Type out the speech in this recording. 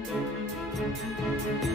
Música